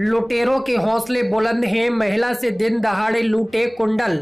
लुटेरों के हौसले बुलंद हैं। महिला से दिन दहाड़े लूटे कुंडल।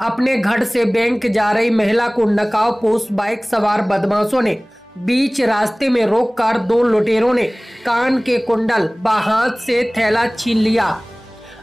अपने घर से बैंक जा रही महिला को नकाव पोस्ट बाइक सवार बदमाशों ने बीच रास्ते में रोककर दो लुटेरों ने कान के कुंडल व हाथ से थैला छीन लिया।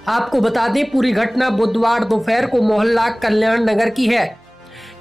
आपको बता दें, पूरी घटना बुधवार दोपहर को मोहल्ला कल्याण नगर की है।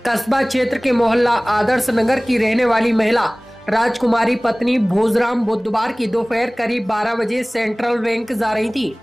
कस्बा क्षेत्र के मोहल्ला आदर्श नगर की रहने वाली महिला राजकुमारी पत्नी भोजराम बुधवार की दोपहर करीब 12 बजे सेंट्रल बैंक जा रही थी।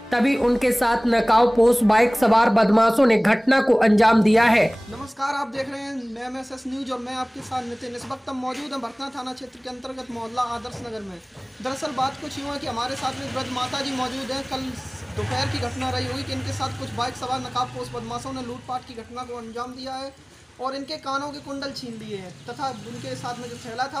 तभी उनके साथ नकाव पोस्ट बाइक सवार बदमाशों ने घटना को अंजाम दिया है। नमस्कार, आप देख रहे हैं मैं एम न्यूज़ और मैं आपके साथ नितिन। इस वक्त मौजूद हैं भरतना थाना क्षेत्र के अंतर्गत मोहल्ला आदर्श नगर में। दरअसल बात कुछ यूँ है कि हमारे साथ में वृद्ध माता जी मौजूद हैं। कल दोपहर की घटना रही होगी कि इनके साथ कुछ बाइक सवार नकाब पोस्ट बदमाशों ने लूटपाट की घटना को अंजाम दिया है। और इनके कानों के कुंडल छीन लिए हैं। तथा उनके साथ में जो थैला था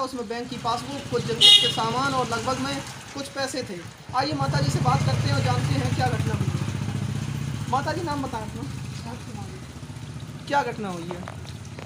उसमें बैंक की पासबुक कुछ ज़रूरत के सामान और लगभग में कुछ पैसे थे। आइए माता जी से बात करते हैं और जानते हैं क्या घटना हुई है। माता जी नाम बताएँ अपना। क्या घटना हुई है?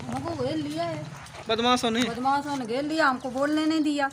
हमको घेर लिया है। बदमाशों ने बदमाशों ने घेर लिया हमको बोलने नहीं दिया।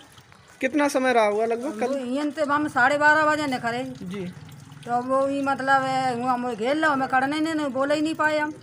कितना समय रहा हुआ लगभग? कल हम साढ़े बारह बजे निकले। जी। तो वो ही मतलब है, हम घेर लो हमें करने नहीं बोले ही नहीं पाए हम।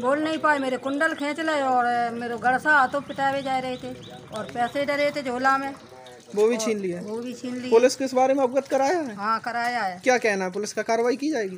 बोल नहीं पाए मेरे कुंडल खींच ले और मेरे गड़सा हाथों पिटावे जा रहे थे और पैसे डरे थे झोला में। वो भी छीन लिया वो भी छीन लिया पुलिस को इस बारे में अवगत कराया है? हाँ कराया है। क्या कहना है? पुलिस का कार्रवाई की जाएगी?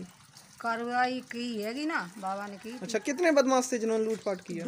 कार्रवाई की हैगी ना? बाबा ने की अच्छा कितने बदमाश थे जिन्होंने लूटपाट किया?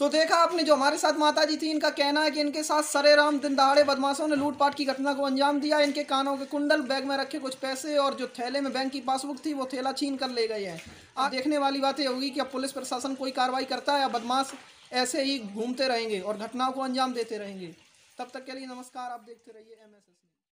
तो देखा आपने जो हमारे साथ माता जी थी, इनका कहना है कि इनके साथ सरेराम दिन दहाड़े बदमाशों ने लूटपाट की घटना को अंजाम दिया। इनके कानों के कुंडल बैग में रखे कुछ पैसे और जो थैले में बैंक की पासबुक थी, वो थैला छीन कर ले गए हैं। आप देखने वाली बात यह होगी कि अब पुलिस प्रशासन कोई कार्रवाई करता है या बदमाश ऐसे ही घूमते रहेंगे और घटनाओं को अंजाम देते रहेंगे। तब तक के लिए नमस्कार, आप देखते रहिए एमएसएस